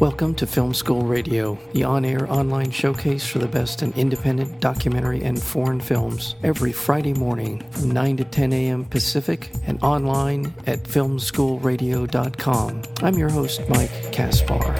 Welcome to Film School Radio, the on air online showcase for the best in independent documentary and foreign films, every Friday morning from 9 to 10 a.m. Pacific and online at filmschoolradio.com. I'm your host, Mike Kaspar.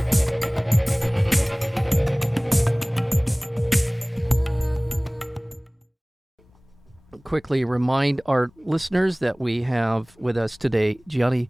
Quickly remind our listeners that we have with us today Gianni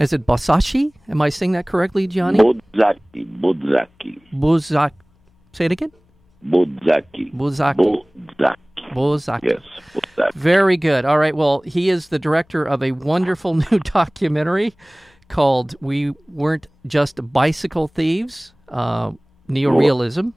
is it Basashi? Am I saying that correctly, Gianni? Bodzaki. Bodzaki. Bozak. Say it again. Bodzaki. Bozaki. Bodzaki. Bozaki. Yes. Bodzaki. Very good. All right. Well, he is the director of a wonderful new documentary called "We Weren't Just Bicycle Thieves," uh, neorealism,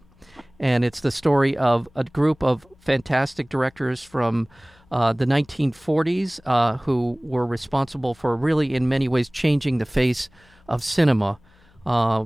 and it's the story of a group of fantastic directors from uh, the 1940s, uh, who were responsible for really, in many ways, changing the face of cinema uh,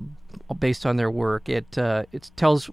based on their work. It uh, it tells.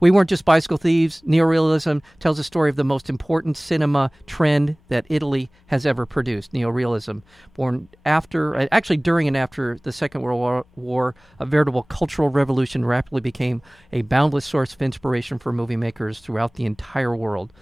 We weren't just bicycle thieves. Neorealism tells the story of the most important cinema trend that Italy has ever produced. Neorealism, born after, actually during and after the Second World War, a veritable cultural revolution rapidly became a boundless source of inspiration for movie makers throughout the entire world.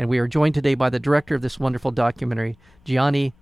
And we are joined today by the director of this wonderful documentary, Gianni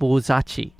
Bozzacchi.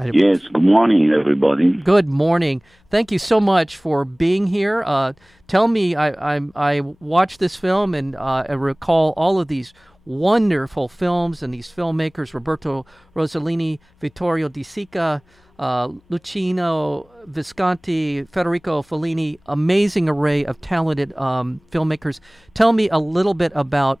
Yes, good morning, everybody. Good morning. Thank you so much for being here. Uh, tell me, I, I, I, watched this film and uh, I recall all of these wonderful films and these filmmakers Roberto Rossellini, Vittorio De Sica, uh, Luchino Visconti, Federico Fellini, amazing array of talented um, filmmakers. Tell me a little bit about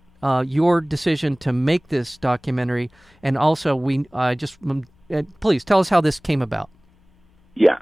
uh, your decision to make this documentary, and also we uh, just um, please tell us how this came about. Yeah,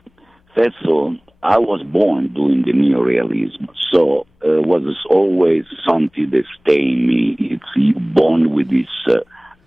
first of all, I was born doing the neorealism, so uh, was always something that stayed in me. It's born with this uh,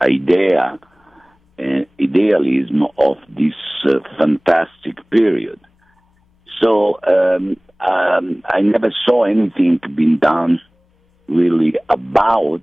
idea idealism of this uh, fantastic period. So um, um, I never saw anything being done really about,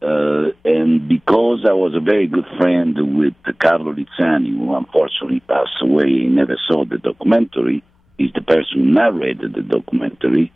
uh, and because I was a very good friend with Carlo Lizzani, who unfortunately passed away, he never saw the documentary. He's the person who narrated the documentary.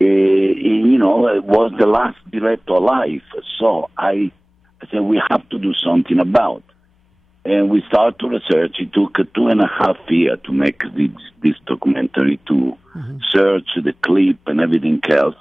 Uh, you know, it was the last director alive. So I I said, we have to do something about. And we started to research. It took two and a half years to make this, this documentary, to mm-hmm. search the clip and everything else,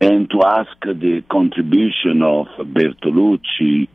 and to ask the contribution of Bertolucci,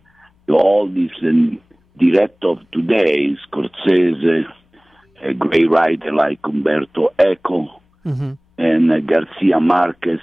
all these um, director of today, Scorsese, a great writer like Umberto Eco, mm-hmm. and uh, Garcia Marquez.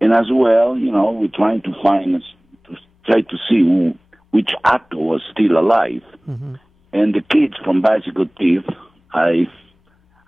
And as well, you know, we're trying to find to try to see who, which actor was still alive. Mm-hmm. And the kids from Bicycle Thief, I,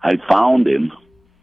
I found him,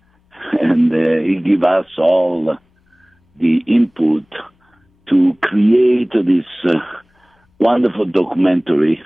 and uh, he gave us all the input to create this uh, wonderful documentary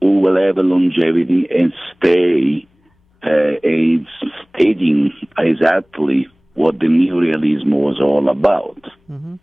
who will have a longevity and stay uh, stating exactly what the neorealism was all about. Mm-hmm.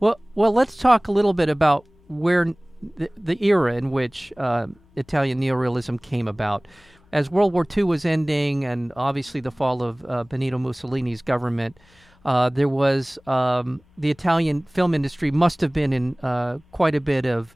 Well, well, let's talk a little bit about where the, the era in which uh, Italian neorealism came about. As World War II was ending, and obviously the fall of uh, Benito Mussolini's government, uh, there was um, the Italian film industry must have been in uh, quite a bit of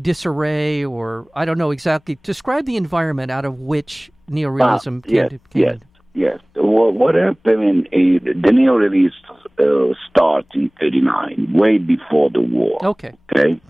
disarray, or I don't know exactly. Describe the environment out of which neorealism came, yes, to, came yes. Yes. What, what happened in uh, the neorealists uh, start in 39, way before the war. Okay. Okay.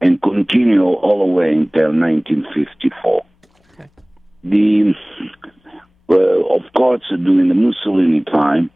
And continue all the way until 1954. Okay. The, uh, of course, during the Mussolini time,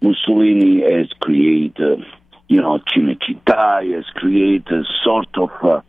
Mussolini has created, you know, Cinecittà, has created sort of uh,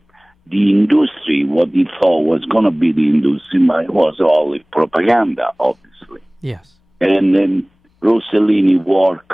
the industry, what he thought was going to be the industry, but it was all propaganda, obviously. Yes. And then Rossellini worked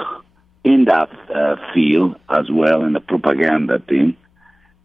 in that uh, field as well, in the propaganda thing.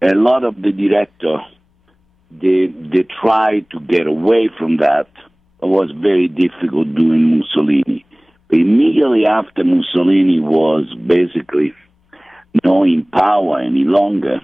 A lot of the director, they, they tried to get away from that. It was very difficult doing Mussolini. But immediately after Mussolini was basically not in power any longer,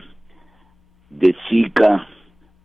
De Sica,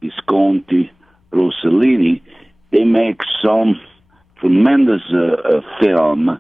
Visconti, Rossellini, they make some tremendous uh, uh, film,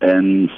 and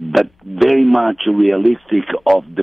but very much realistic of the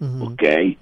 momentum. Okay,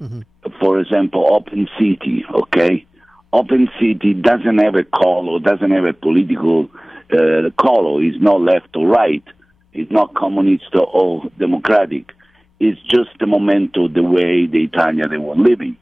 for example, Open City. Okay, Open City doesn't have a color, doesn't have a political uh, color. It's not left or right. It's not communist or democratic. It's just the momentum, the way the Italians they were living.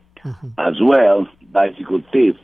As well, Bicycle Thief.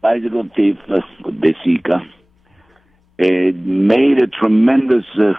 Bicycle Thief, uh, De Sica, uh, made a tremendous uh,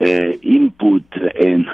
uh, input in,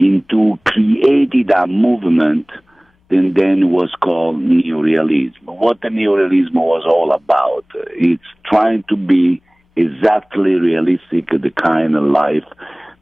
into created a movement and then was called neorealism. What the neorealism was all about, it's trying to be exactly realistic the kind of life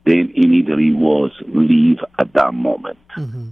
that in Italy was live at that moment. Mm-hmm.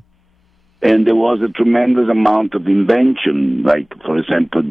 And there was a tremendous amount of invention, like, for example,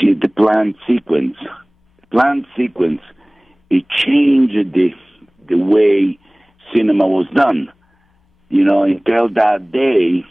see the plan sequence. Plan sequence, it changed the, the way cinema was done. You know, until that day,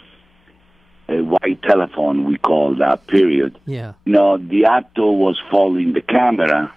a white telephone, we call that period. Yeah. You know, the actor was following the camera,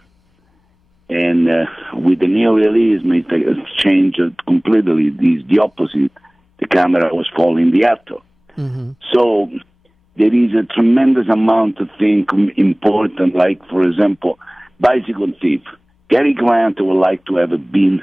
and uh, with the neorealism, it changed completely. It's the opposite. The camera was following the actor. So there is a tremendous amount of things important, like, for example, Bicycle Thief. Cary Grant would like to have been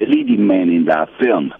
the leading man in that film.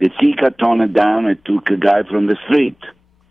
De Sica turned it down and took a guy from the street.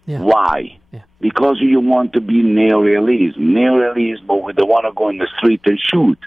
Yeah. Why? Yeah. Because you want to be neorealism. Neorealism, but we don't want to go in the street and shoot.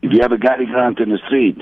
If you have a Cary Grant in the street,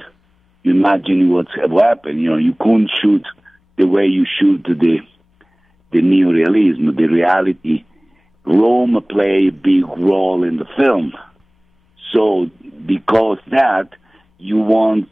you imagine what's what happened. You know, you couldn't shoot the way you shoot the the neorealism, the reality. Rome play a big role in the film. So because that, you want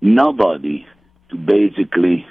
nobody to basically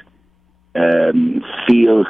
um, feel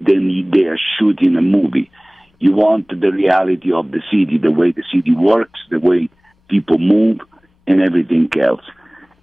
then they are shooting a movie. You want the reality of the city, the way the city works, the way people move, and everything else.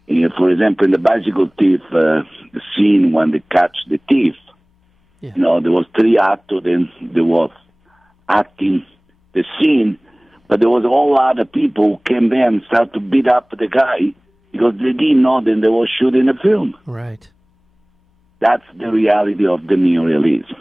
Uh, for example, in the bicycle thief, uh, the scene when they catch the thief, Yeah. you know, there was three actors, and they was acting the scene, but there was a whole lot of people who came there and started to beat up the guy because they didn't know that they were shooting a film. Right. That's the reality of the neorealism.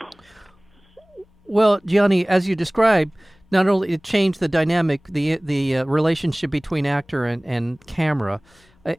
Well, Gianni, as you described, not only it changed the dynamic, the the uh, relationship between actor and, and camera. Uh,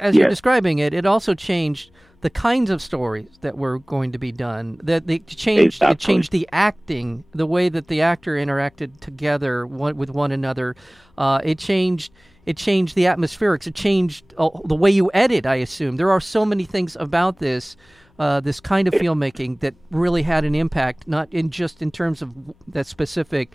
as you're describing it, it also changed the kinds of stories that were going to be done. That they changed it changed the acting, the way that the actor interacted together one, with one another. Uh, it changed. It changed the atmospherics. It changed uh, the way you edit. I assume there are so many things about this, uh, this kind of filmmaking that really had an impact, not in just in terms of that specific.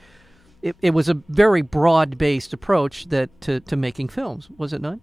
It, it was a very broad-based approach that to, to making films, was it not?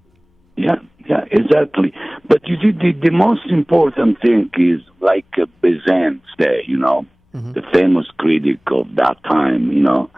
Yeah, yeah, exactly. But you see, the, the most important thing is like uh, Bazin say, you know, the famous critic of that time, you know,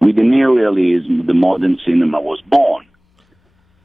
with the neorealism, the modern cinema was born.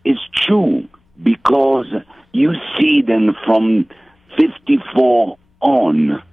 It's true because you see then from 54 on,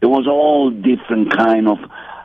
it was all different kind of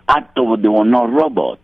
actors, they were not robot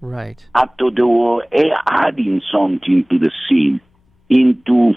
Right. after they were adding something to the scene, into,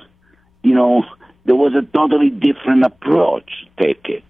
you know, there was a totally different approach taken.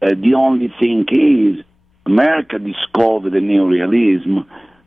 Uh, the only thing is, America discovered the neorealism,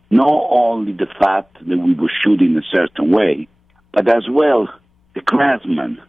not only the fact that we were shooting a certain way, but as well the craftsman,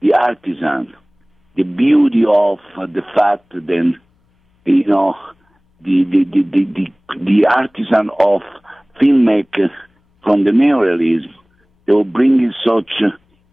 the artisan, the beauty of the fact that, you know, the the the the, the, artisan of filmmakers from the neorealism, they were bringing such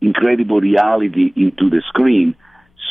incredible reality into the screen.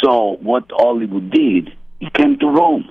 So what Hollywood did, it came to Rome.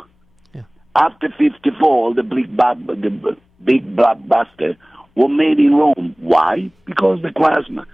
Yeah. After '54, the big the big blockbuster were made in Rome. Why? Because the plasma,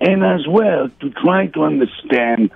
and as well to try to understand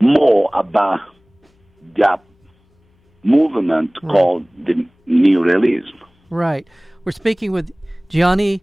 more about that movement called the neorealism. Right. We're speaking with Gianni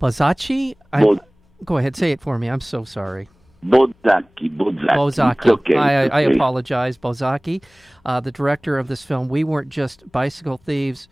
Bozzacchi. Bo- go ahead, say it for me. I'm so sorry. Bozzacchi. Bozzacchi. Okay. I, I apologize, Bozzacchi, uh, the director of this film. We weren't just bicycle thieves.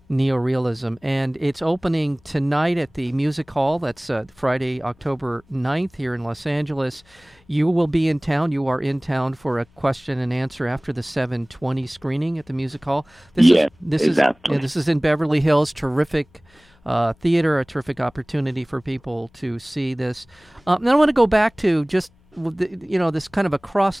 Neorealism. And it's opening tonight at the Music Hall. That's uh, Friday, October 9th here in Los Angeles. You will be in town. You are in town for a question and answer after the 720 screening at the Music Hall. This yeah, is, this exactly. Is, yeah, this is in Beverly Hills. Terrific uh, theater, a terrific opportunity for people to see this. Um, and I want to go back to just, you know, this kind of across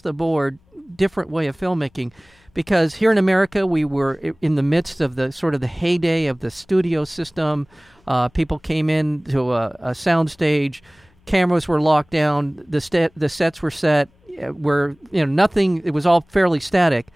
the board different way of filmmaking because here in America we were in the midst of the sort of the heyday of the studio system. Uh, people came in to a, a sound stage, cameras were locked down, the st- the sets were set, uh, where you know nothing. It was all fairly static.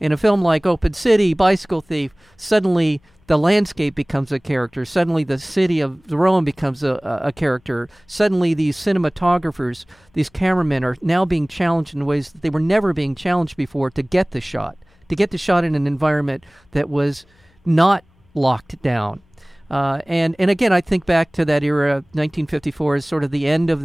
In a film like Open City, Bicycle Thief, suddenly the landscape becomes a character. Suddenly, the city of Rome becomes a, a, character. Suddenly, these cinematographers, these cameramen, are now being challenged in ways that they were never being challenged before to get the shot, to get the shot in an environment that was not locked down. Uh, and and again, I think back to that era, 1954 is sort of the end of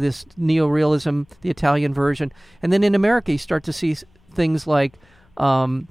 this neorealism, the Italian version, and then in America, you start to see things like. Um,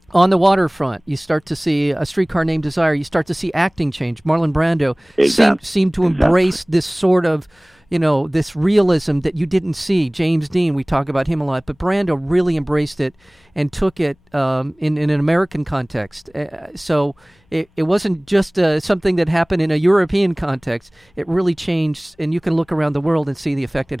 on the waterfront, you start to see a streetcar named Desire. You start to see acting change. Marlon Brando exactly. seemed, to embrace this sort of, you know, this realism that you didn't see. James Dean, we talk about him a lot, but Brando really embraced it and took it um, in, in an American context. Uh, so it, it wasn't just uh, something that happened in a European context. It really changed, and you can look around the world and see the effect it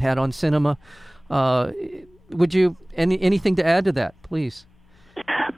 had on cinema. Uh, would you any anything to add to that, please?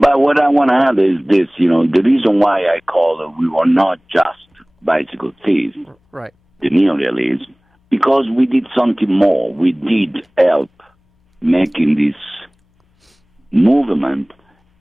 But what I want to add is this, you know, the reason why I call it we were not just bicycle thieves, right? The neorealism, because we did something more. We did help making this movement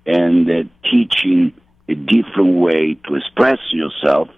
and uh, teaching a different way to express yourself.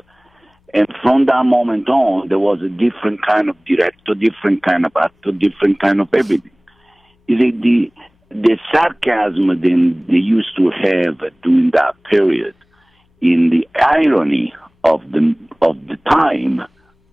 And from that moment on, there was a different kind of director, different kind of actor, different kind of everything. Is it the the sarcasm that they used to have during that period, in the irony of the of the time,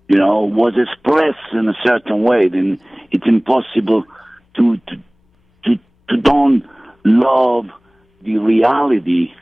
you know, was expressed in a certain way. Then it's impossible to to to, to don't love the reality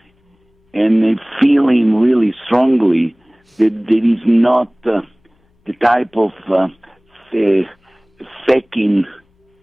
and feeling really strongly that there is not uh, the type of uh, faking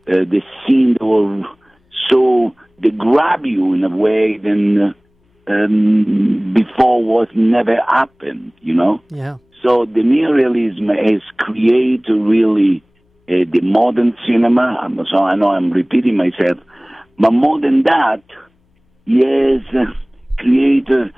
uh, the scene or so they grab you in a way than um, before was never happened, you know? Yeah. So the neorealism has created really uh, the modern cinema. So I know I'm repeating myself, but more than that, has uh, created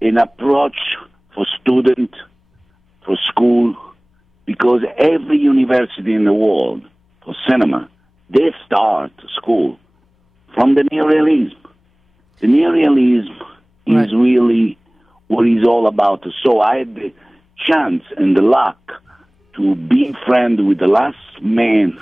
an approach for student, for school, because every university in the world for cinema, they start school from the neorealism. The neorealism right. is really what it's all about. So I had the chance and the luck to be friend with the last man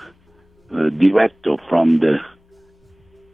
uh, director from the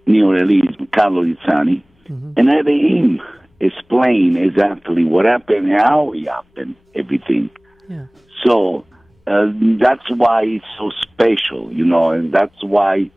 neorealism, Carlo Lizzani, mm-hmm. and have him explain exactly what happened, how it happened, everything. Yeah. So uh, that's why it's so special, you know, and that's why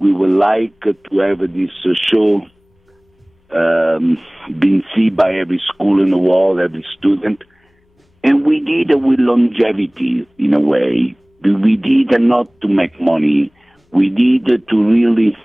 we would like to have this show um, being seen by every school in the world, every student. And we did it with longevity in a way. We did it not to make money. We did it to really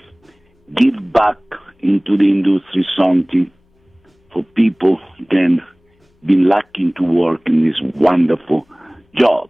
give back into the industry something for people then been lucky to work in this wonderful job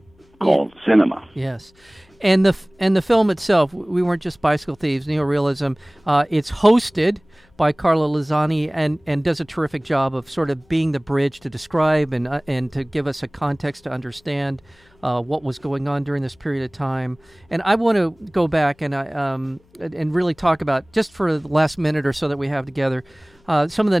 called yeah. cinema. Yes and the and the film itself, we weren't just bicycle thieves. Neorealism. Uh, it's hosted by Carla Lizzani and and does a terrific job of sort of being the bridge to describe and uh, and to give us a context to understand uh, what was going on during this period of time. And I want to go back and I um and really talk about just for the last minute or so that we have together uh, some of the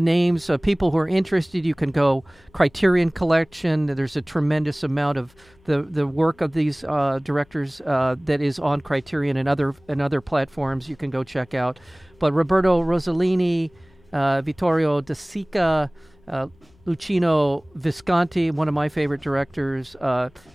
names, of people who are interested, you can go Criterion Collection. There's a tremendous amount of the, the work of these uh, directors uh, that is on Criterion and other and other platforms. You can go check out. But Roberto Rossellini, uh, Vittorio De Sica, uh, Luchino Visconti, one of my favorite directors,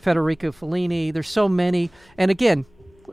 Federico Fellini. There's so many, and again,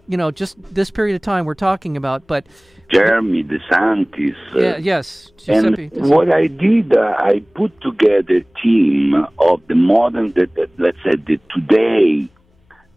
you know, just this period of time we're talking about, but Germi DeSantis. uh, yeah, yes, and Giuseppe. what I did, uh, I put together a team of the modern, the, the, let's say, the today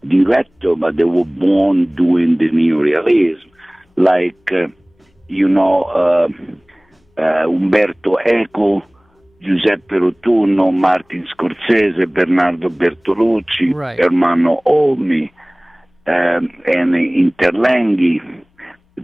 director, but they were born doing the neorealism, like, uh, you know, uh, uh, Umberto Eco, Giuseppe Rotunno, Martin Scorsese, Bernardo Bertolucci, Right. Ermanno Olmi, um, and Interlenghi,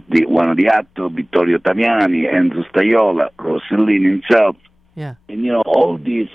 the, one of the actors, Vittorio Taviani, Enzo Staiola, Rossellini himself, yeah, and you know all this,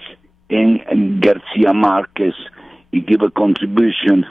and, and Garcia Marquez, he gave a contribution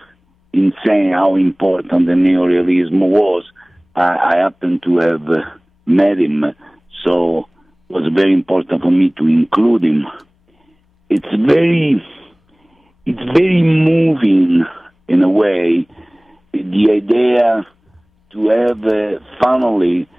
in saying how important the neorealism was. I, I happen to have uh, met him, so it was very important for me to include him. It's very, it's very moving in a way. The idea to have uh, finally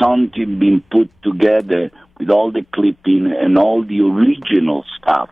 something being put together with all the clipping and all the original stuff,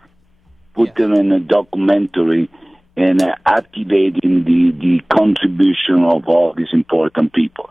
put them in a documentary and uh, activating the, the contribution of all these important people.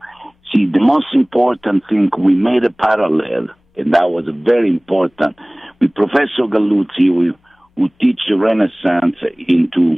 See, the most important thing, we made a parallel, and that was very important, with Professor Galluzzi, who, who teach Renaissance into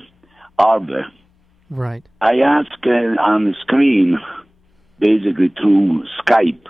Harvard. right, I asked uh, on the screen, basically through Skype,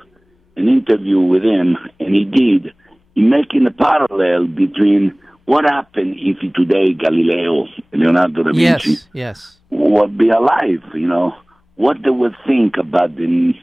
an interview with him, and he did. He making a parallel between what happened if today Galileo, Leonardo da Vinci, yes, yes, would be alive, you know, what they would think about the,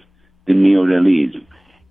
the neorealism.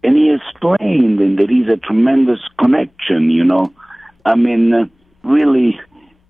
And he explained, and there is a tremendous connection, you know. I mean, uh, really,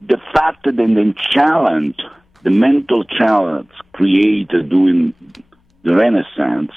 the fact that the challenge, the mental challenge created during the Renaissance,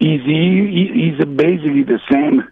is, is basically the same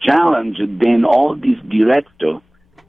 challenge then all these directors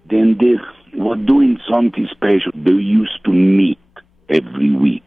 then they were doing something special. They used to meet every week.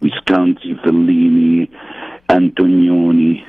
Visconti, Fellini, Antonioni,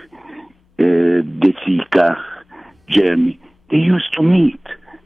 De Sica, Germi. They used to meet.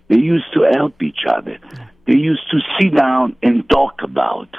They used to help each other. They used to sit down and talk about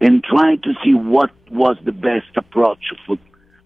and try to see what was the best approach for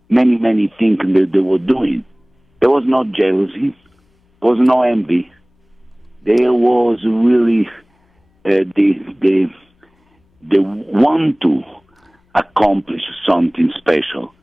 many, many things that they were doing. There was no jealousy. There was no envy there was really uh, the the they want to accomplish something special.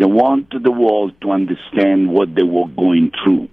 They wanted the world to understand what they were going through,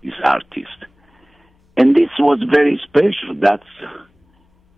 these artists. And this was very special. That's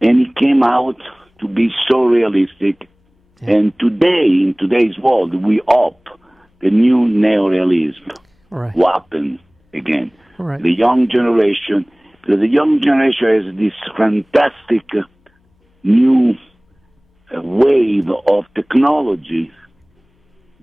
and it came out to be so realistic. And today, in today's world, we hope the new neorealism right, will happen again. right. The young generation, because the young generation has this fantastic uh, new uh, wave of technology,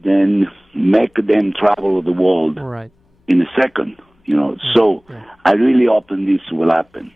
then make them travel the world right. in a second. You know, so yeah. I really hope this will happen,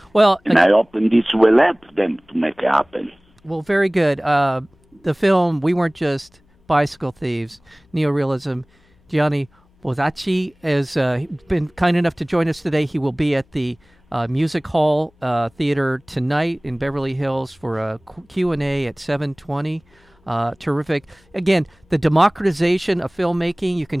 Well, and I hope this will help them to make it happen. Well, very good. Uh, the film We Weren't Just Bicycle Thieves, Neorealism. Gianni Bozzacchi has uh, been kind enough to join us today. He will be at the uh, Music Hall uh, Theater tonight in Beverly Hills for a Q- Q&A at 720. Uh, terrific. Again, the democratization of filmmaking, you can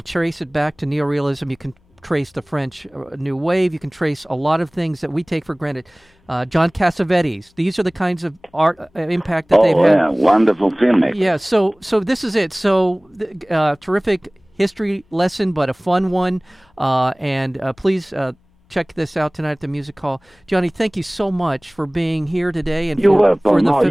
trace it back to neorealism. You can trace the French uh, New Wave. You can trace a lot of things that we take for granted. Uh, John Cassavetes. These are the kinds of art uh, impact that they've Oh had. yeah, wonderful filmmaker. Yeah, so so this is it. So uh, terrific history lesson, but a fun one. Uh, and uh, please uh, check this out tonight at the music hall. Johnny, thank you so much for being here today. And You're for, welcome. For no, fi-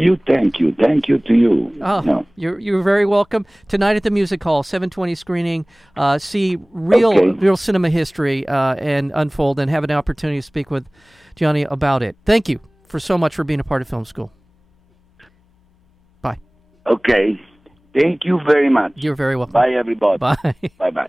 you thank you, thank you to you. Oh, No. you're you're very welcome tonight at the music hall, 7:20 screening. Uh, see real Okay. real cinema history uh, and unfold, and have an opportunity to speak with Johnny about it. Thank you for so much for being a part of film school. Bye. Okay, thank you very much. You're very welcome. Bye, everybody. Bye. Bye, bye.